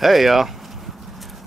Hey y'all,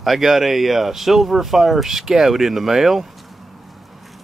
I got a uh, Silverfire Scout in the mail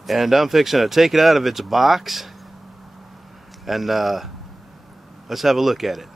and I'm fixing to take it out of its box and uh, let's have a look at it.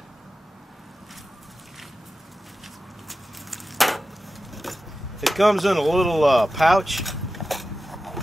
It comes in a little uh, pouch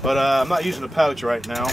but uh, I'm not using a pouch right now.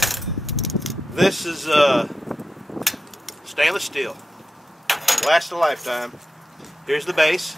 This is uh, stainless steel, lasts a lifetime. Here's the base.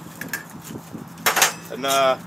And uh,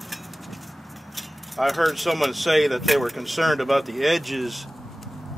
I heard someone say that they were concerned about the edges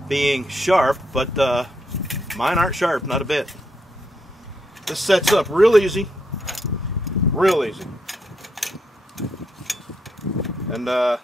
being sharp, but uh, mine aren't sharp, not a bit. This sets up real easy, real easy. And uh,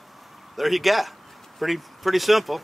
there you go. Pretty, pretty simple.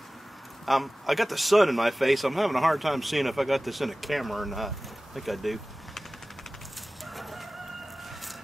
Um, I got the sun in my face. I'm having a hard time seeing if I got this in a camera or not. I think I do.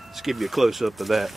Let's give you a close-up of that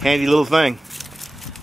handy little thing.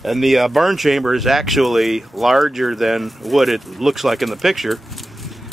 And the uh, burn chamber is actually larger than what it looks like in the picture.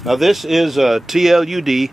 Now this is a TLUD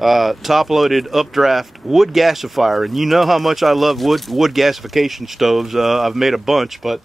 uh, top-loaded updraft wood gasifier, and you know how much I love wood wood gasification stoves. Uh, I've made a bunch, but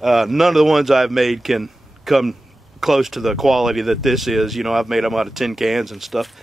uh, none of the ones I've made can come close to the quality that this is. You know, I've made them out of tin cans and stuff.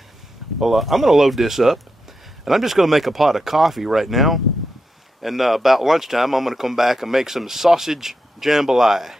Well, uh, I'm going to load this up, and I'm just going to make a pot of coffee right now. And uh, about lunchtime, I'm going to come back and make some sausage jambalaya.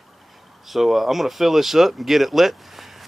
So uh, I'm going to fill this up and get it lit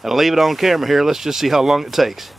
and leave it on camera here. Let's just see how long it takes.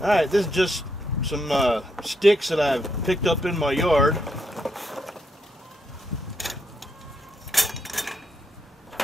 Alright, this is just some uh, sticks that I've picked up in my yard.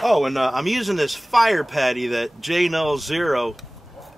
Oh, and uh, I'm using this fire patty that J Null Zero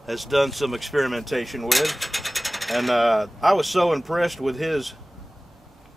has done some experimentation with. And uh, I was so impressed with his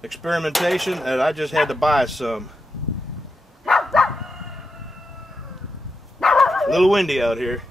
experimentation that I just had to buy some. A little windy out here.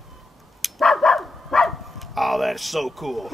Oh, that is so cool.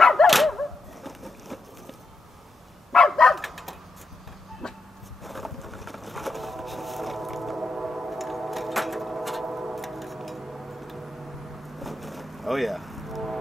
Oh yeah,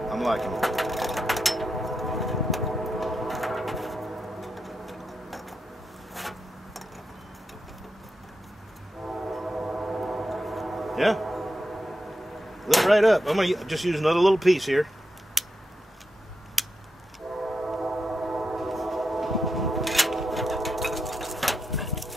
I'm liking it. Yeah. Lit right up. I'm gonna just use another little piece here.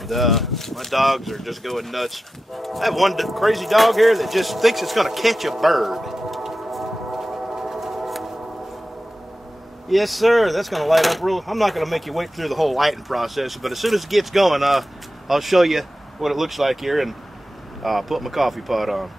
And, uh, my dogs are just going nuts. I have one crazy dog here that just thinks it's gonna catch a bird. Yes, sir. That's going to light up real. I'm not going to make you wait through the whole lighting process, but as soon as it gets going, uh, I'll show you what it looks like here and uh, put my coffee pot on.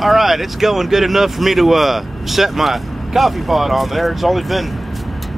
All right, it's going good enough for me to uh, set my coffee pot on there. It's only been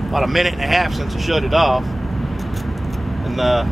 about a minute and a half since I shut it off. And uh,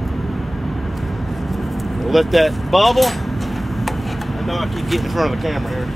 let that bubble. I know I keep getting in front of the camera here.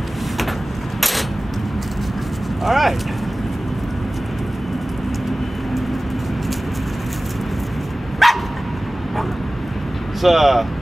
All right. It's uh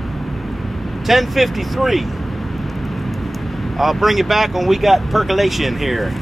1053. I'll bring you back when we got percolation here.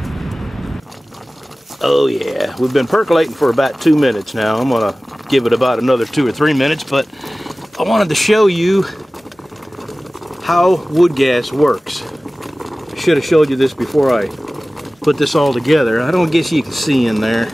Oh yeah, we've been percolating for about two minutes now. I'm gonna give it about another two or three minutes, but I wanted to show you how wood gas works. I should have showed you this before I put this all together. I don't guess you can see in there.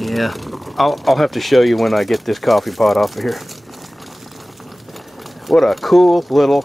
Yeah, I'll, I'll have to show you when I get this coffee pot off of here. What a cool little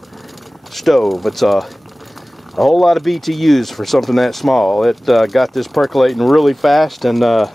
stove. It's a, a whole lot of BTUs for something that small. It uh, got this percolating really fast and uh,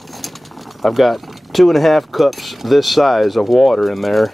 I've got two and a half cups this size of water in there.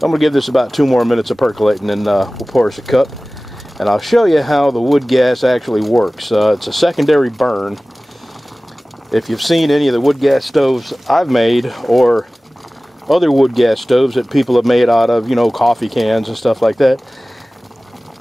I'm to give this about two more minutes of percolating and uh, we'll pour us a cup and I'll show you how the wood gas actually works. Uh, it's a secondary burn. If you've seen any of the wood gas stoves I've made or other wood gas stoves that people have made out of, you know, coffee cans and stuff like that,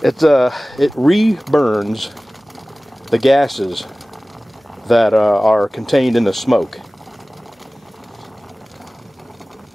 it, uh, it re-burns the gases that uh, are contained in the smoke.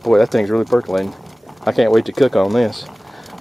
Boy, that thing's really percolating. I can't wait to cook on this.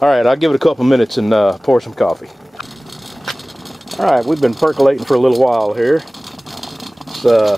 All right, I'll give it a couple minutes and uh, pour some coffee. All right, we've been percolating for a little while here. Let's, uh,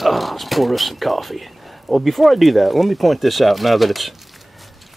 oh, let's pour us some coffee. Well, before I do that, let me point this out now that it's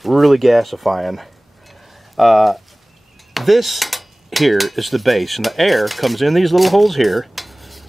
really gasifying. Uh, this here is the base, and the air comes in these little holes here,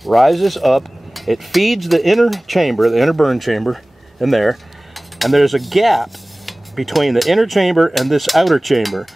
rises up, it feeds the inner chamber, the inner burn chamber in there, and there's a gap between the inner chamber and this outer chamber.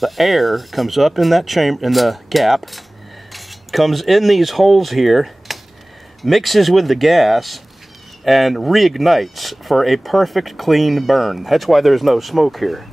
The air comes up in that chamber, in the gap, comes in these holes here, mixes with the gas, and reignites for a perfect clean burn. That's why there's no smoke here.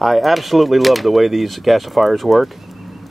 I absolutely love the way these gasifiers work.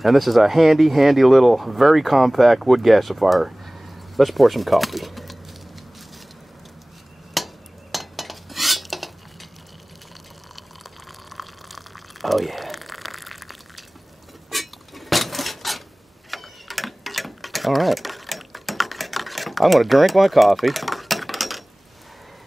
And this is a handy, handy little, very compact wood gasifier. Let's pour some coffee. Oh yeah. All right. I'm going to drink my coffee.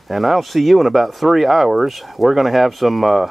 And I'll see you in about three hours. We're going to have some uh,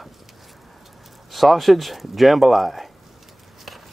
sausage jambalaya.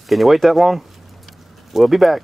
Can you wait that long? We'll be back.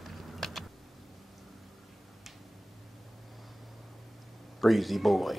Breezy boy.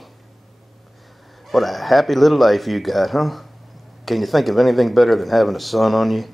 What a happy little life you got, huh? Can you think of anything better than having a sun on you?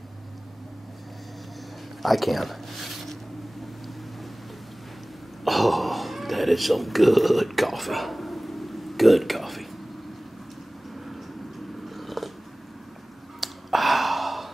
I can. That is some good coffee. Good coffee. Ah.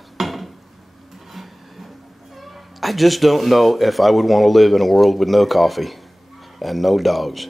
I just don't know if I would want to live in a world with no coffee and no dogs.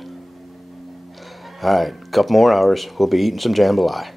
Alright, a couple more hours. We'll be eating some jambalaya.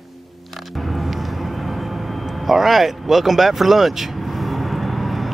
Alright, welcome back for lunch.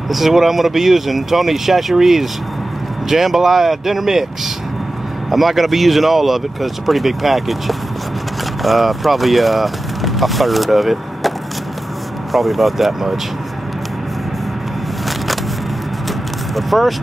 This is what I'm going to be using. Tony Chachere's jambalaya dinner mix. I'm not going to be using all of it because it's a pretty big package. Uh, probably uh, a third of it. Probably about that much. But first,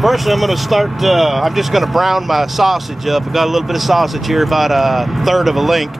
First, I'm going to start, uh, I'm just going to brown my sausage up. I've got a little bit of sausage here, about a third of a link.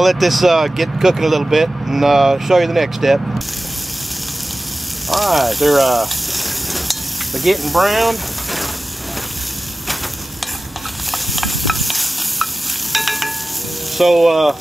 I'll let this uh, get cooking a little bit and uh, show you the next step. All right, they're, uh, they're getting brown. So uh,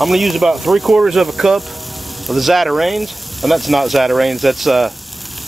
I'm to use about three quarters of a cup of the Zatarain's. And that's not Zatarain's, that's uh,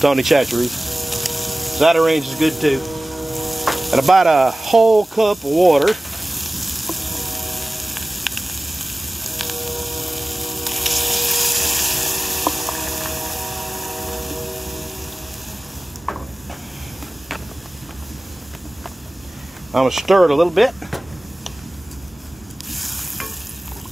Tony Chachere's. Zatarain's is good too. And about a whole cup of water. I'm going to stir it a little bit.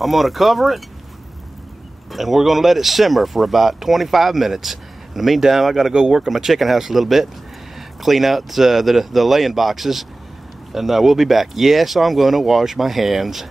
I'm going to cover it and we're going to let it simmer for about 25 minutes. In the meantime, I got to go work on my chicken house a little bit, clean out uh, the, the laying boxes, and uh, we'll be back. Yes, I'm going to wash my hands.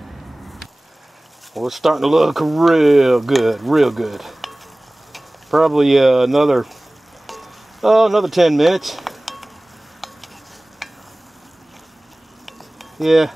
Well, it's starting to look real good, real good. Probably uh, another, oh, another 10 minutes. Yeah,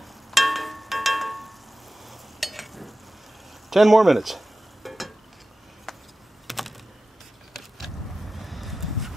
10 more minutes.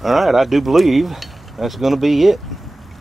All right, I do believe that's going to be it.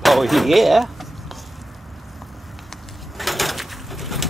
Oh, yeah.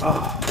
Oh.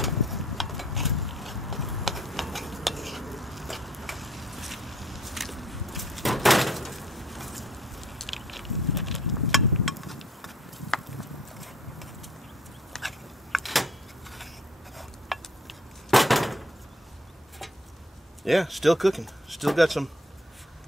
Yeah, still cooking. Still got some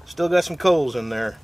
still got some coals in there.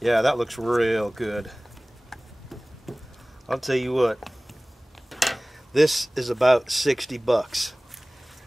Yeah, that looks real good. I'll tell you what. This is about 60 bucks.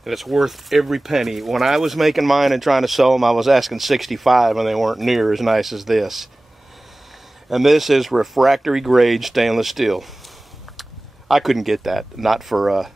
And it's worth every penny. When I was making mine and trying to sell them, I was asking 65 and they weren't near as nice as this. And this is refractory grade stainless steel. I couldn't get that, not for uh,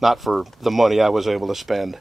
not for the money I was able to spend.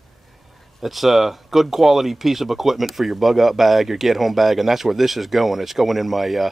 It's a good quality piece of equipment for your bug out bag, your get home bag, and that's where this is going. It's going in my, uh,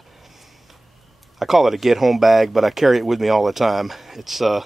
I call it a get home bag, but I carry it with me all the time. It's uh,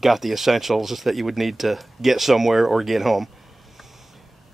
got the essentials that you would need to get somewhere or get home.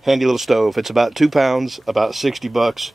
Handy little stove. It's about two pounds, about 60 bucks,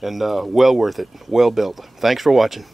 and uh, well worth it. Well built. Thanks for watching.